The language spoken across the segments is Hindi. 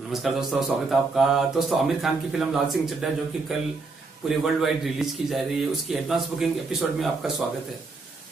नमस्कार दोस्तों, स्वागत है आपका। दोस्तों, आमिर खान की फ़िल्म लाल सिंह चड्डा जो कि कल पूरे वर्ल्ड वाइड रिलीज़ की जा रही है, उसकी एडवांस बुकिंग एपिसोड में आपका स्वागत है।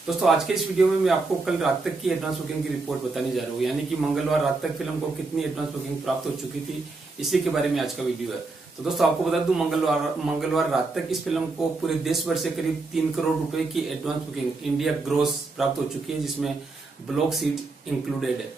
दोस्तों, आज के इस वीडियो में मैं आपको कल रात तक की एडवांस बुकिंग की रिपोर्ट बताने जा रहा हूँ। यानी कि मंगलवार रात तक फ़िल्म को कितनी एडवांस बुकिंग प्राप्त हो चुकी थी, इसी के बारे में आज का वीडियो है। तो दोस्तों, आपको बता दूँ, मंगलवार मंगलवार रात तक इस फ़िल्म को पूरे देश भर से करीब तीन करोड़ रुपए की एडवांस बुकिंग इंडिया ग्रोस प्राप्त हो चुकी है, जिसमें ब्लॉक सीट इंक्लूडेड है।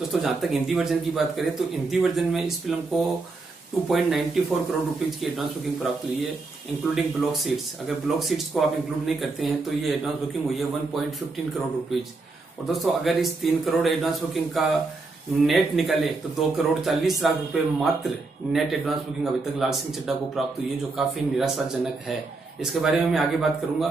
दोस्तों जहाँ तक हिंदी वर्जन की बात करें तो हिंदी वर्जन में इस फ़िल्म को 2.94 करोड़ रुपीज़ की एडवांस बुकिंग प्राप्त हुई है इंक्लूडिंग ब्लॉक सीट्स अगर ब्लॉक सीट्स को आप इंक्लूड नहीं करते हैं तो ये एडवांस बुकिंग हुई है 1.15 करोड़ रुपीज़ और दोस्तों अगर इस तीन करोड़ एडवांस बुकिंग का नेट निकले तो दो करोड़ चालीस लाख रुपए मात्र नेट एडवांस बुकिंग अभी तक लाल सिंह चड्डा को प्राप्त हुई है जो काफ़ी निराशाजनक है। इसके बारे में मैं आगे बात करूँगा।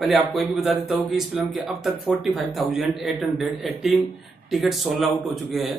पहले आपको ये भी बता देता हूँ कि इस फ़िल्म के अब तक 45,818 टिकट सोल्ड आउट हो चुके हैं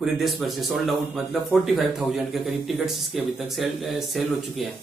पूरे देश भर से। सोल्ड आउट मतलब फोर्टी फाइव थाउज़ेंड के करीब टिकट्स इसके अभी तक सेल सेल हो चुके हैं।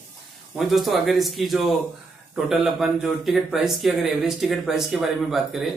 वहीं दोस्तों, अगर इसकी जो टोटल अपन जो टिकट प्राइस की अगर एवरेज टिकट प्राइस के बारे में बात करें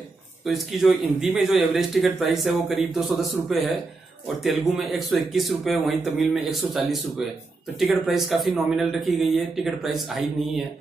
तो इसकी जो हिंदी में जो एवरेज टिकट प्राइस है वो करीब दो सौ दस रुपये है और तेलुगु में एक सौ इक्कीस वहीं तमिल में एक सौ चालीस रुपये तो टिकट प्राइस काफ़ी नॉमिनल रखी गई है टिकट प्राइस हाई नहीं है।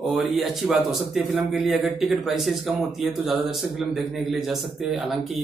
और ये अच्छी बात हो सकती है फ़िल्म के लिए, अगर टिकट प्राइसेज कम होती है तो ज़्यादा दर्शक फ़िल्म देखने के लिए जा सकते हैं। हालाँकि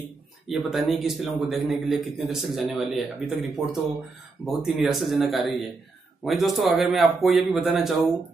ये पता नहीं कि इस फ़िल्म को देखने के लिए कितने दर्शक जाने वाले हैं। अभी तक रिपोर्ट तो बहुत ही निराशाजनक आ रही है। वहीं दोस्तों, अगर मैं आपको ये भी बताना चाहूँ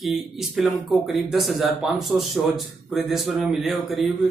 कि इस फ़िल्म को करीब दस हज़ार पाँच सौ शोज़ पूरे देश भर में मिले और करीब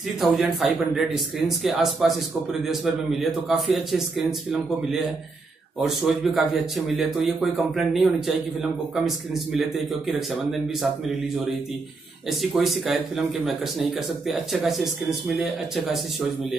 three thousand five hundred screen के आसपास इसको पूरे देश भर में मिले तो काफ़ी अच्छे स्क्रीन फ़िल्म को मिले हैं और शोज़ भी काफ़ी अच्छे मिले तो ये कोई कंप्लेंट नहीं होनी चाहिए कि फ़िल्म को कम स्क्रीन मिले थे, क्योंकि रक्षाबंधन भी साथ में रिलीज़ हो रही थी। ऐसी कोई शिकायत फ़िल्म के मेकर्स नहीं कर सकते। अच्छे खासे स्क्रीन मिले, अच्छे खासे शोज़ मिले।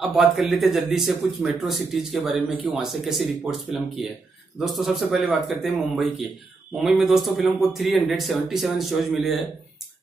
अब बात कर लेते हैं जल्दी से कुछ मेट्रो सिटीज़ के बारे में कि वहाँ से कैसी रिपोर्ट्स फ़िल्म की है। दोस्तों, सबसे पहले बात करते हैं मुंबई की। मुंबई में दोस्तों फ़िल्म को 377 शोज़ मिले हैं।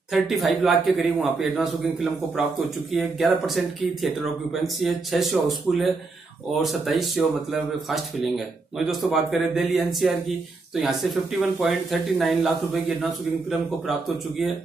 35 लाख के करीब वहाँ पे एडवांस बुकिंग फ़िल्म को प्राप्त हो चुकी है। 11 परसेंट की थिएटर ऑक्यूपेंसी है, छह शो हाउसफुल है और सत्ताईस शो मतलब फास्ट फिलिंग है। वही दोस्तों बात करें दिल्ली एनसीआर की तो यहाँ से 51.39 लाख रुपए की एडवांस बुकिंग फ़िल्म को प्राप्त हो चुकी है।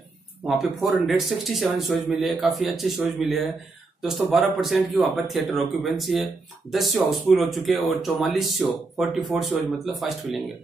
वहाँ पे 467 शोज़ मिले हैं, काफ़ी अच्छे शोज़ मिले हैं। दोस्तों 12 परसेंट की वहाँ पर थिएटर ऑक्यूपेंसी है। 10 शो हाउसफुल हो चुके हैं और चौवालीस शो 44 शोज़ मतलब फास्ट फिलिंग है।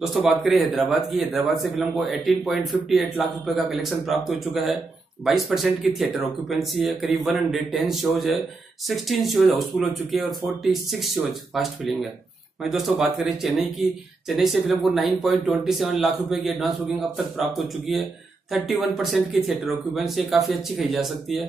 दोस्तों, बात करें हैदराबाद की, हैदराबाद से फ़िल्म को 18.58 लाख रुपए का कलेक्शन प्राप्त हो चुका है। 22 परसेंट की थिएटर ऑक्यूपेंसी है, करीब 110 शोज़ है। 16 शोज़ हाउसफुल हो चुके हैं और 46 शोज़ फास्ट फिलिंग है। वहीं दोस्तों, बात करें चेन्नई की, चेन्नई से फ़िल्म को 9.27 लाख रुपए की एडवांस बुकिंग अब तक प्राप्त हो चुकी है। 31 परसेंट की थिएटर ऑक्यूपेंसी काफ़ी अच्छी कही जा सकती है।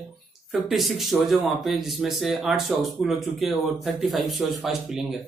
56 शोज़ है वहाँ पे, जिसमें से आठ शो हाउसफुल हो चुके हैं और 35 शोज़ फास्ट फिलिंग है।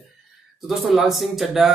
तो दोस्तों, लाल सिंह चड्डा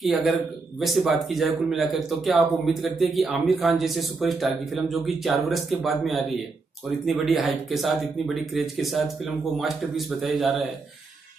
की अगर वैसे बात की जाए कुल मिलाकर तो क्या आप उम्मीद करते हैं कि आमिर खान जैसे सुपरस्टार की फ़िल्म जो कि चार वर्ष के बाद में आ रही है और इतनी बड़ी हाइप के साथ, इतनी बड़ी क्रेज के साथ फ़िल्म को मास्टरपीस बताया जा रहा है,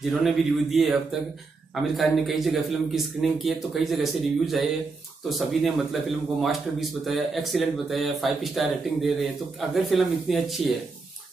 जिन्होंने भी रिव्यू दिए अब तक आमिर खान ने कई जगह फ़िल्म की स्क्रीनिंग की है तो कई जगह से रिव्यूज़ आए तो सभी ने मतलब फ़िल्म को मास्टरपीस बताया एक्सीलेंट बताया फाइव स्टार रेटिंग दे रहे हैं। तो अगर फ़िल्म इतनी अच्छी है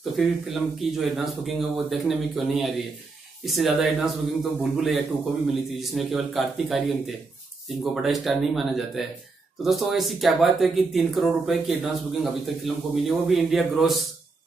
तो फिर फ़िल्म की जो एडवांस बुकिंग है, वो देखने में क्यों नहीं आ रही है? इससे ज़्यादा एडवांस बुकिंग तो भूलभुल या टू को भी मिली थी, जिसमें केवल कार्तिक आर्यन थे, जिनको बड़ा स्टार नहीं माना जाता है। तो दोस्तों, ऐसी क्या बात है कि तीन करोड़ रुपए की एडवांस बुकिंग अभी तक फ़िल्म को मिली वो भी India gross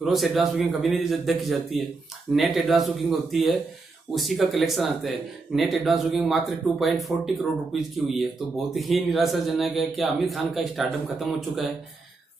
gross advance booking कभी नहीं देखी जाती है। नेट एडवांस बुकिंग होती है। उसी का कलेक्शन आता है। नेट एडवांस बुकिंग मात्र 2.40 करोड़ रुपीज़ की हुई है। तो बहुत ही निराशाजनक है कि आमिर खान का स्टार्टअप खत्म हो चुका है।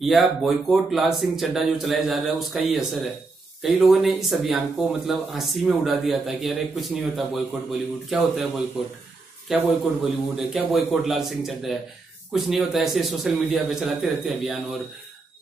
या बॉयकॉट लाल सिंह चड्डा जो चलाया जा रहा है, उसका ही असर है। कई लोगों ने इस अभियान को मतलब हँसी में उड़ा दिया था कि अरे, कुछ नहीं होता बॉयकॉट बॉलीवुड क्या होता है बॉयकॉट क्या बॉयकॉट बॉलीवुड है? क्या बॉयकॉट लाल सिंह चड्डा है? कुछ नहीं होता, ऐसे सोशल मीडिया पे चलाते रहते अभियान और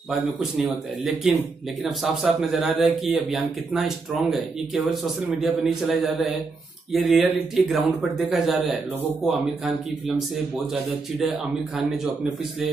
बाद में कुछ नहीं होता है। लेकिन लेकिन अब साफ़ साफ़ नज़र आ रहा है कि अभियान कितना स्ट्रांग है। ये केवल सोशल मीडिया पर नहीं चलाया जा रहा है। ये रियलिटी ग्राउंड पर देखा जा रहा है। लोगों को आमिर खान की फ़िल्म से बहुत ज़्यादा चिड़ है। आमिर खान ने जो अपने पिछले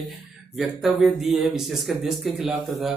वक्तव्य दिए विशेषकर देश के खिलाफ तथा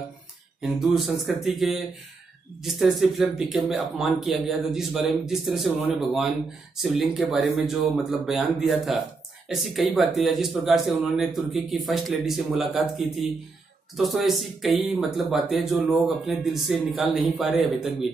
हिंदू संस्कृति के जिस तरह से फ़िल्म पीके में अपमान किया गया था, जिस बारे में, जिस तरह से उन्होंने भगवान शिवलिंग के बारे में जो मतलब बयान दिया था, ऐसी कई बातें जिस प्रकार से उन्होंने तुर्की की फ़र्स्ट लेडी से मुलाकात की थी तो दोस्तों, ऐसी कई मतलब बातें जो लोग अपने दिल से निकाल नहीं पा रहे अभी तक भी।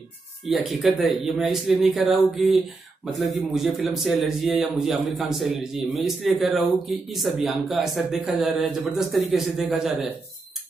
ये हकीकत है। ये मैं इसलिए नहीं कह रहा हूँ कि मतलब कि मुझे फ़िल्म से एलर्जी है या मुझे आमिर खान से एलर्जी है। मैं इसलिए कह रहा हूँ कि इस अभियान का असर देखा जा रहा है, ज़बरदस्त तरीके से देखा जा रहा है।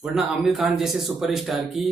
वरना आमिर खान जैसे सुपरस्टार की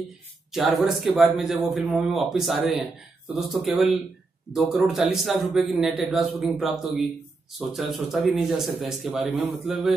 चार वर्ष के बाद में जब वो फ़िल्मों में वापिस आ रहे हैं तो दोस्तों, केवल दो करोड़ चालीस लाख रुपए की नेट एडवांस बुकिंग प्राप्त होगी। सोचा सोचा भी नहीं जा सकता इसके बारे में मतलब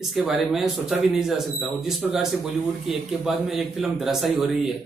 इसके बारे में सोचा भी नहीं जा सकता। और जिस प्रकार से बॉलीवुड की एक के बाद में एक फ़िल्म धराशाई हो रही है,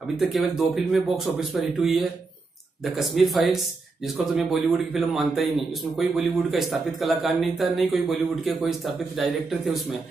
अभी तक केवल दो फ़िल्में बॉक्स ऑफ़िस पर हिट हुई है द कश्मीर फाइल्स जिसको तो मैं बॉलीवुड की फ़िल्म मानता ही नहीं। उसमें कोई बॉलीवुड का स्थापित कलाकार नहीं था, नहीं कोई बॉलीवुड के कोई स्थापित डायरेक्टर थे उसमें।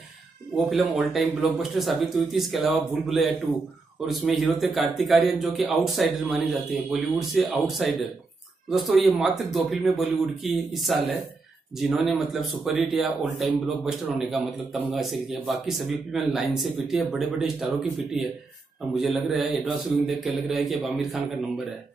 वो फ़िल्म ऑल टाइम ब्लॉकबस्टर साबित हुई थी। इसके अलावा भूल भुलैया टू और उसमें हीरो थे कार्तिक आर्यन, जो कि आउटसाइडर माने जाते हैं बॉलीवुड से आउटसाइडर दोस्तों, ये मात्र दो फ़िल्में बॉलीवुड की इस साल है। जिन्होंने मतलब सुपर हिट या ऑल टाइम ब्लॉकबस्टर होने का मतलब तमगा हासिल किया। बाकी सभी फ़िल्में लाइन से पिटी है बड़े बड़े स्टारों की पिटी है। और मुझे लग रहा है एडवांस बुकिंग देख के लग रहा है कि अब आमिर खान का नंबर है।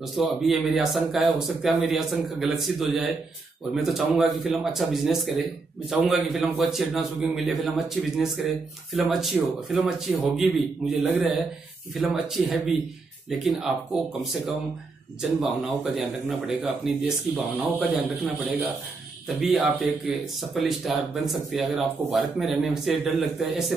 दोस्तों, अभी ये मेरी आशंका है, हो सकता है मेरी आशंका गलत सिद्ध हो जाए। और मैं तो चाहूँगा कि फ़िल्म अच्छा बिज़नेस करे। मैं चाहूँगा कि फ़िल्म को अच्छी एडवांस बुकिंग मिले, फ़िल्म अच्छी बिज़नेस करे। फ़िल्म अच्छी हो, फ़िल्म अच्छी होगी भी। मुझे लग रहा है कि फ़िल्म अच्छी है भी। लेकिन आपको कम से कम जन भावनाओं का ध्यान रखना पड़ेगा, अपनी देश की भावनाओं का ध्यान रखना पड़ेगा। तभी आप एक सफल स्टार बन सकते हैं। अगर आपको भारत में रहने से डर लगता है, ऐसे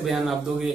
बयान आप दोगे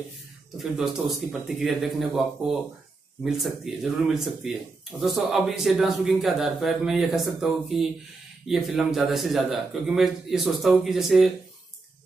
तो फिर दोस्तों उसकी प्रतिक्रिया देखने को आपको मिल सकती है, ज़रूर मिल सकती है। और दोस्तों, अब इस एडवांस बुकिंग के आधार पर मैं ये कह सकता हूँ कि ये फ़िल्म ज़्यादा से ज़्यादा, क्योंकि मैं ये सोचता हूँ कि जैसे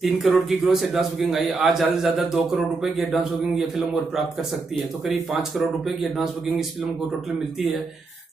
तीन करोड़ की ग्रोस एडवांस बुकिंग आई, आज ज़्यादा से ज़्यादा दो करोड़ रुपए की एडवांस बुकिंग ये फ़िल्म और प्राप्त कर सकती है। तो करीब पाँच करोड़ रुपए की एडवांस बुकिंग इस फ़िल्म को टोटल मिलती है।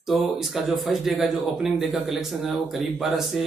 तो इसका जो फ़र्स्ट डे का जो ओपनिंग डे का कलेक्शन है, वो करीब बारह से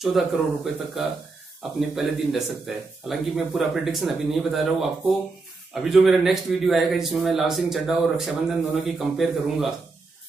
चौदह करोड़ रुपए तक का अपने पहले दिन रह सकता है। हालाँकि मैं पूरा प्रिडिक्शन अभी नहीं बता रहा हूँ आपको। अभी जो मेरा नेक्स्ट वीडियो आएगा, जिसमें मैं लाल सिंह चड्डा और रक्षाबंधन दोनों की कंपेयर करूँगा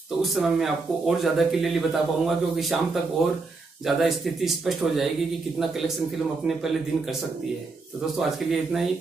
तो उस समय मैं आपको और ज़्यादा क्लियरली बता पाऊँगा, क्योंकि शाम तक और ज़्यादा स्थिति स्पष्ट हो जाएगी कि कितना कलेक्शन फ़िल्म अपने पहले दिन कर सकती है। तो दोस्तों, आज के लिए इतना ही।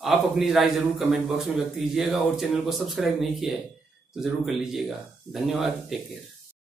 आप अपनी राय ज़रूर कमेंट बॉक्स में व्यक्त कीजिएगा और चैनल को सब्सक्राइब नहीं किया है तो ज़रूर कर लीजिएगा। धन्यवाद टेक केयर